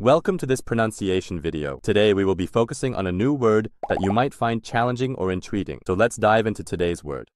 Welcome to this pronunciation video. Today we will be focusing on a new word that you might find challenging or intriguing. So let's dive into today's word.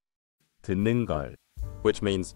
듣는 걸, which means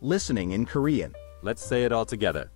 Listening in Korean. let's say it all together.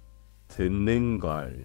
듣는 걸.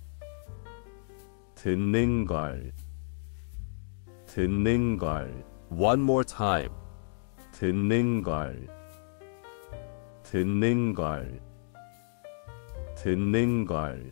듣는 걸. 듣는 걸. One more time. 듣는 걸. 듣는 걸. 듣는 걸.